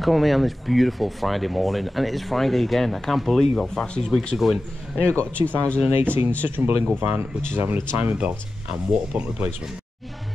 Currently on this beautiful Friday morning, and it is Friday again. I can't believe how fast these weeks are going. Anyway, we've got a 2018 Citroen Berlingo van, which is having a timing belt and water pump replacement.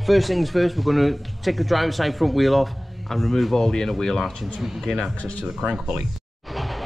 First things first, we're going to take the driver's side front wheel off and remove all the inner wheel arching so we can gain access to the crank pulley.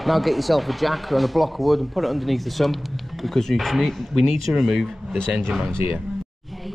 Now get yourself a jack and a block of wood and put it underneath the sump because we need, we need to remove this engine mount here.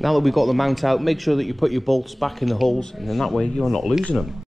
Now that we've got the mount out, make sure that you put your bolts back in the holes and then that way you're not losing them.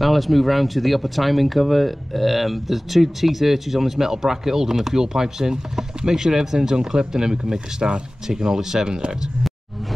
Now let's move around to the upper timing cover. Um, there's two T30s on this metal bracket holding the fuel pipes in. Make sure everything's unclipped and then we can make a start taking all the sevens out.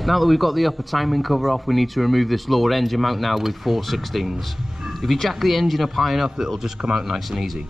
Now that we've got the upper timing cover off, we need to remove this lower engine mount now with 416s. If you jack the engine up high enough, it'll just come out nice and easy.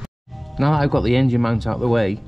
Now that I've got the engine mount out of the way,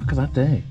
look at that there.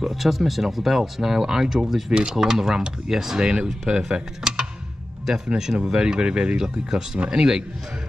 Got a tooth missing off the belt. Now, I drove this vehicle on the ramp yesterday and it was perfect definition of a very, very, very lucky customer. Anyway,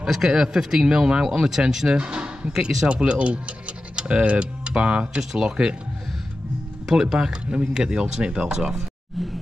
let's get a 15 mil now on the tensioner and get yourself a little uh, bar just to lock it. Pull it back and then we can get the alternator belt off.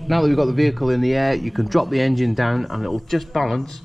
Now that we've got the vehicle in the air, you can drop the engine down and it'll just balance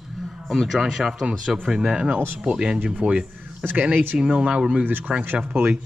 on the drive shaft on the subframe there and it'll support the engine for you. Let's get an 18 mil now, remove this crankshaft pulley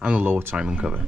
and the lower timing cover.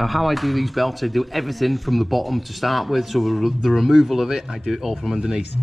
Now how I do these belts, I do everything from the bottom to start with, so the removal of it, I do it all from underneath.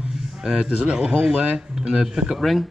Uh, there's a little hole there in the pickup ring.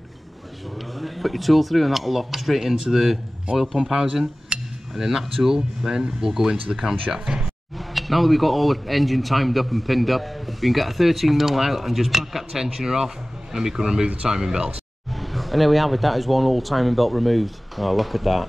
Put your tool through and that'll lock straight into the oil pump housing. And then that tool then will go into the camshaft. Now that we've got all the engine timed up and pinned up, we can get a 13 mil out and just back that tensioner off and we can remove the timing belts. And there we have it, that is one all timing belt removed. Oh, look at that.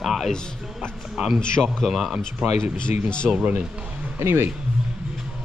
That is I'm shocked on that. I'm surprised it was even still running. Anyway,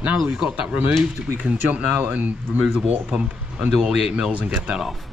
now that we've got that removed, we can jump now and remove the water pump, and do all the 8 mils and get that off.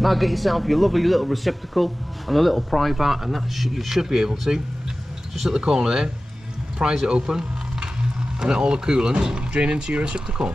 Now get yourself your lovely little receptacle and a little pry bar, and that sh you should be able to, just at the corner there, prise it open, and let all the coolant drain into your receptacle.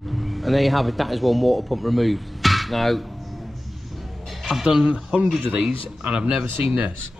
And there you have it, that is one water pump removed. Now, I've done hundreds of these and I've never seen this.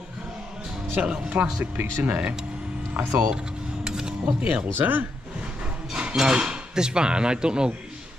That little plastic piece in there. I thought, what the hell's that? Now, this van, I don't know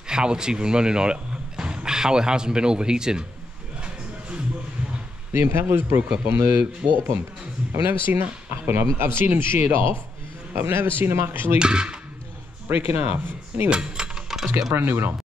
how it's even running or how it hasn't been overheating. The impellers broke up on the water pump. I've never seen that happen. I've, I've seen them sheared off. I've never seen them actually break in half. Anyway, let's get a brand new one on.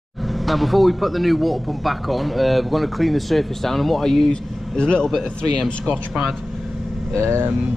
Now before we put the new water pump back on, uh, we're going to clean the surface down and what I use is a little bit of 3M Scotch pad um,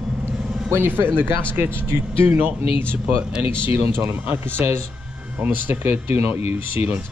when you're fitting the gaskets, you do not need to put any sealant on them. Like it says on the sticker, do not use sealant.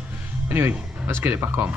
Anyway, let's get it back on.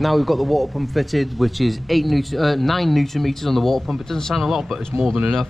Now we've got the water pump fitted, which is eight newton, uh, nine newton meters on the water pump. It doesn't sound a lot, but it's more than enough.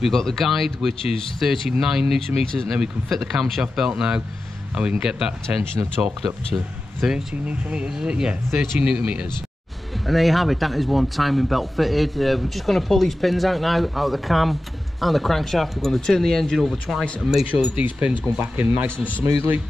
We've got the guide, which is 39 newton meters, and then we can fit the camshaft belt now, and we can get that tension tensioner torqued up to 30 newton meters, is it? Yeah, 30 newton meters. And there you have it, that is one timing belt fitted. Uh, we're just going to pull these pins out now, out of the cam and the crankshaft. We're going to turn the engine over twice and make sure that these pins go back in nice and smoothly.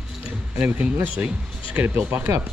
And then we can literally just get it built back up.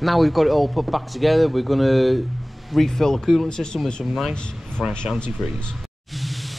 Now we've got it all put back together, we're going to refill the coolant system with some nice, fresh antifreeze.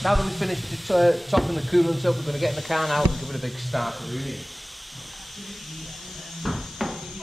Now that we've finished uh, topping the coolant up, we're going to get in the car now and give it a big start. Really.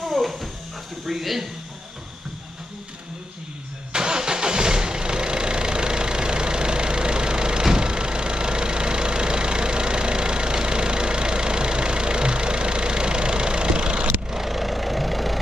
Oh, have to breathe in.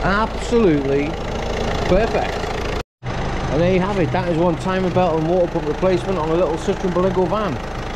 Absolutely perfect. And there you have it, that is one timing belt and water pump replacement on a little Citroen Berlingo van.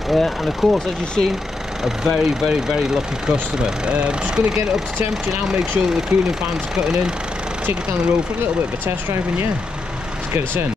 Uh, and of course, as you've seen, a very, very, very lucky customer. Uh, I'm just going to get it up to temperature now, make sure that the cooling fans are cutting in, take it down the road for a little bit of a test drive, and yeah, let's get it sent.